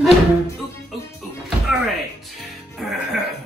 Ooh, ooh, ooh. All right.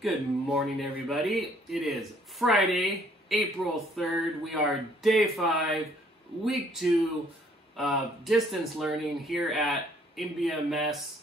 Good morning, everybody. It is Friday, April 3rd. We are day five, week two of distance learning here at NBMS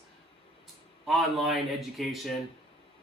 Online Education.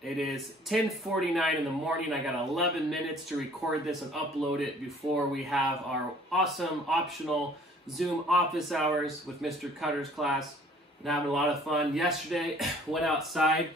It is 10:49 in the morning. I got 11 minutes to record this and upload it before we have our awesome optional Zoom office hours with Mr. Cutter's class. And having a lot of fun. Yesterday, went outside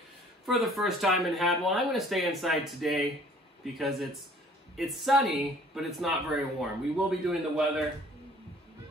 for the first time and had one. I'm going to stay inside today because it's it's sunny, but it's not very warm. We will be doing the weather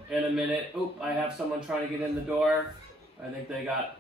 in a minute. Oop, I have someone trying to get in the door. I think they got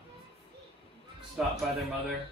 stopped by their mother.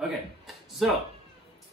Okay, so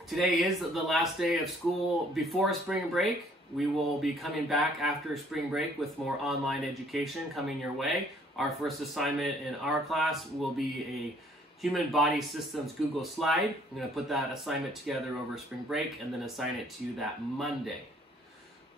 today is the last day of school before spring break. We will be coming back after spring break with more online education coming your way. Our first assignment in our class will be a Human Body Systems Google slide. I'm going to put that assignment together over spring break and then assign it to you that Monday.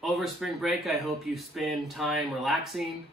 Over spring break, I hope you spend time relaxing,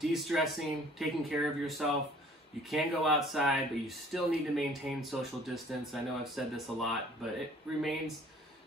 de-stressing, taking care of yourself. You can go outside, but you still need to maintain social distance. I know I've said this a lot, but it remains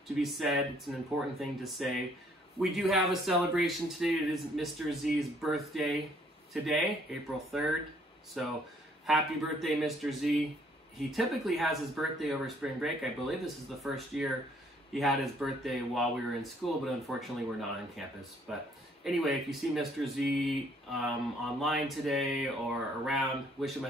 to be said. It's an important thing to say. We do have a celebration today. It is Mr. Z's birthday today, April 3rd. So happy birthday, Mr. Z. He typically has his birthday over spring break. I believe this is the first year he had his birthday while we were in school, but unfortunately we're not on campus. But anyway, if you see Mr. Z um, online today or around, wish him a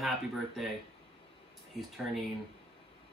happy birthday. He's turning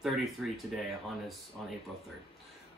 33 today on his on April 3rd.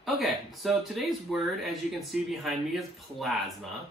Okay, so today's word, as you can see behind me, is plasma.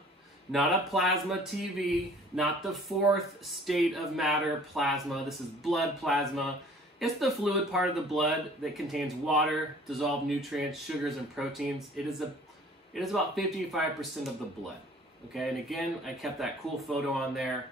Not a plasma TV, not the fourth state of matter plasma. This is blood plasma. It's the fluid part of the blood that contains water, dissolved nutrients, sugars, and proteins. It is a it is about 55% of the blood. Okay, and again, I kept that cool photo on there,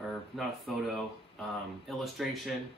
or not a photo, um, illustration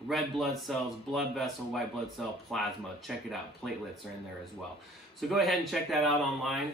red blood cells, blood vessel, white blood cell, plasma. Check it out. Platelets are in there as well. So go ahead and check that out online.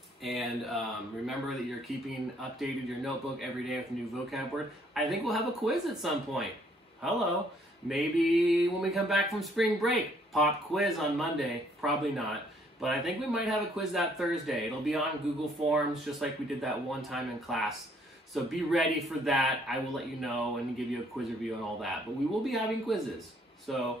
And um, remember that you're keeping updated your notebook every day with a new vocab word. I think we'll have a quiz at some point. Hello. Maybe when we come back from spring break, pop quiz on Monday. Probably not. But I think we might have a quiz that Thursday. It'll be on Google Forms, just like we did that one time in class. So be ready for that. I will let you know and give you a quiz review and all that. But we will be having quizzes. So,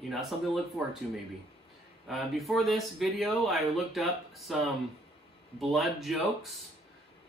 you know, something to look forward to maybe. Uh, before this video, I looked up some blood jokes.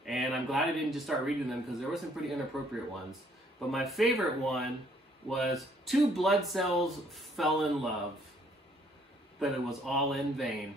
And I'm glad I didn't just start reading them because there were some pretty inappropriate ones. But my favorite one was two blood cells fell in love, but it was all in vain.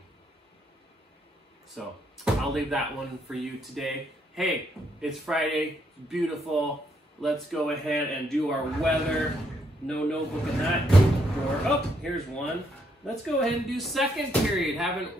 So I'll leave that one for you today hey, it's Friday, beautiful. Let's go ahead and do our weather. No notebook in that drawer. Oh, here's one. Let's go ahead and do second period. Haven't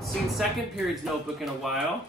seen second period's notebook in a while.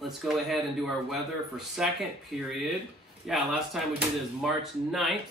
Let's go ahead and do our weather for second period. Yeah, last time we did is March 9th.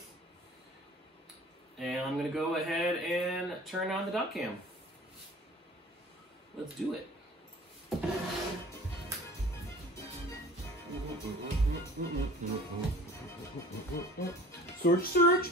And I'm to go ahead and turn on the doc cam. Let's do it. Search, search.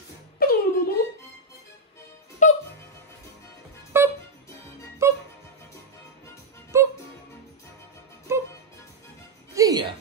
Yeah.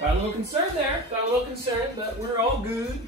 Got a little concerned there. Got a little concerned, but we're all good.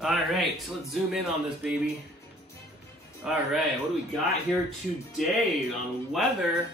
All right, so let's zoom in on this baby. All right, what do we got here today on weather?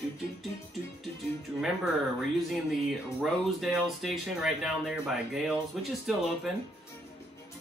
Do, do, do, Remember, we're using the Rosedale station right down there by Gayle's, which is still open.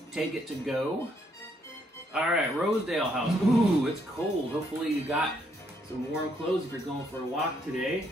Take it to go. All right, Rosedale House. Ooh, it's cold. Hopefully you got some warm clothes if you're going for a walk today.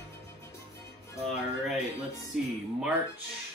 All right, let's see. March.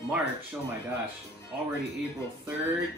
March, oh my gosh. Already April 3rd.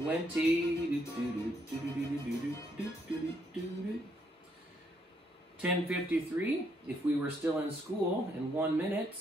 20. 1053, if we were still in school in one minute,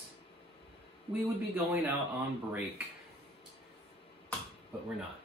we would be going out on break. But we're not.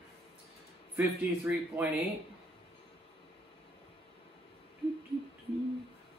53.8.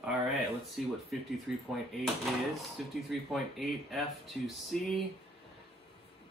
All right, let's see what 53.8 is. 53.8 F to C.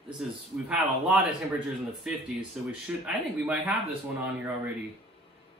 This is, we've had a lot of temperatures in the 50s, so we should, I think we might have this one on here already.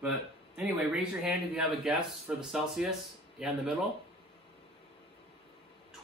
But anyway, raise your hand if you have a guess for the Celsius and the middle.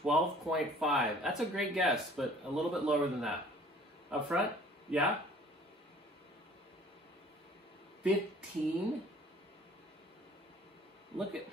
12.5. That's a great guess, but a little bit lower than that. Up front, yeah? 15. Look at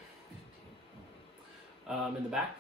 um, in the back.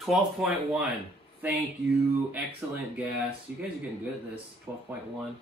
12.1. Thank you. Excellent guess. You guys are getting good at this. 12.1.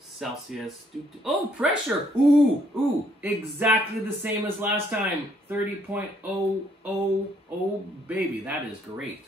Celsius. Oh, pressure. Ooh, ooh. Exactly the same as last time. 30.000. Baby, that is great.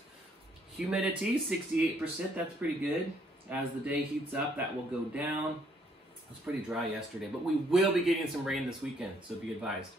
Humidity, 68%. That's pretty good. As the day heats up, that will go down. It was pretty dry yesterday, but we will be getting some rain this weekend, so be advised.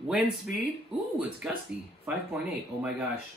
Wind speed, ooh, it's gusty, 5.8. Oh my gosh,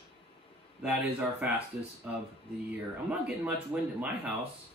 that is our fastest of the year. I'm not getting much wind at my house,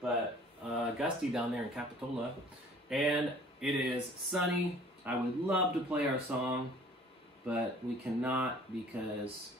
but uh, gusty down there in Capitola. And it is sunny. I would love to play our song, but we cannot because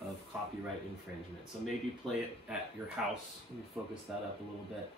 of copyright infringement. So maybe play it at your house. Let me focus that up a little bit.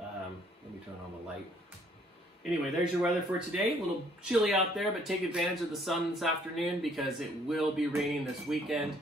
Um, let me turn on the light. Anyway, there's your weather for today. A little chilly out there, but take advantage of the sun this afternoon because it will be raining this weekend.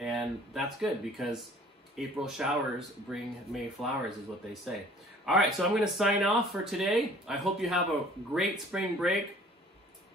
And that's good because April showers bring May flowers, is what they say. All right, so I'm going to sign off for today. I hope you have a great spring break.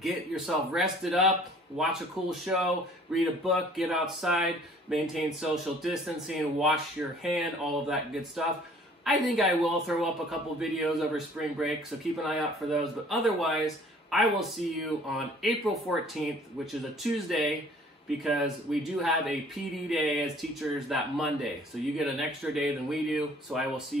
Get yourself rested up, watch a cool show, read a book, get outside, maintain social distancing, wash your hand, all of that good stuff. I think I will throw up a couple videos over spring break, so keep an eye out for those. But otherwise, I will see you on April 14th, which is a Tuesday, because we do have a PD day as teachers that Monday. So you get an extra day than we do. So I will see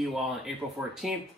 you all on April 14th.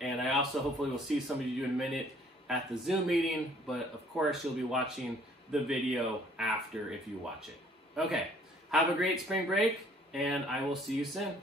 And I also hopefully will see some of you in a minute at the Zoom meeting. But of course, you'll be watching the video after if you watch it. Okay, have a great spring break, and I will see you soon.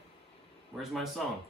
Where's my song?